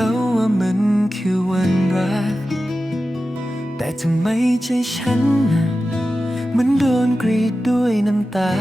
เขาว่ามันคือวันรัก แต่ทำไมใจฉันน่ะมันโดนกรีดด้วยน้ำตา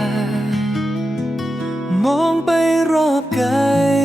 มองไปรอบกาย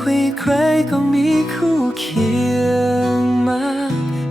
คุยใครก็มีคู่เคียงมา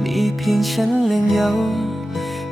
มีเพียงฉันเล่งเยา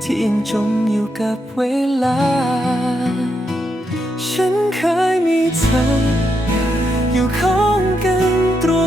ที่ยังจมอยู่กับเวลา ฉันเคยมีเธอ อยู่ข้างกันตรง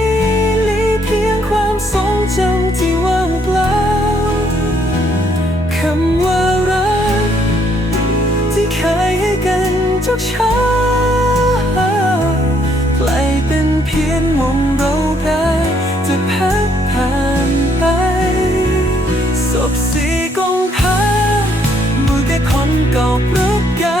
ก่าปรึกกั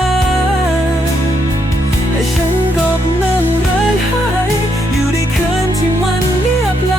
นแต่ฉันก็นั่งไร้หายอยู่ในคืนที่มันเงียบไหล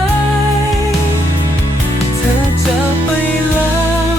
เธอจะไปแล้ว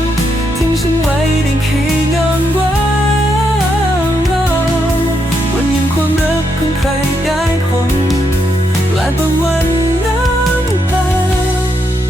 ทิ้งฉันไว้ได้แค่เงาว่างวันยังความรักของใครได้ผลแปลบางวันน้ำตา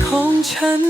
ของฉัน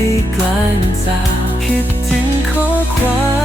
ให้กลายเป็นสาวคิดถึงข้อควา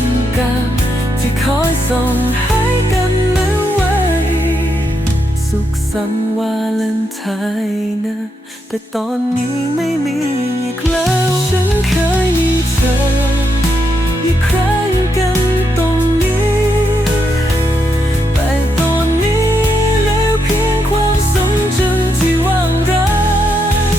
มเก่าที่คอยส่งให้กันนั้นไว้ สุขสันต์วาเลนไทน์นะ แต่ตอนนี้ไม่มีอีกแล้ว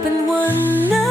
แต่เ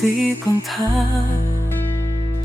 สีของเธอ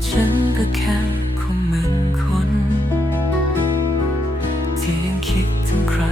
ฉันก็แค่คงเหมือนคน ที่ยังคิดถึงใคร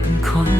เป็นคน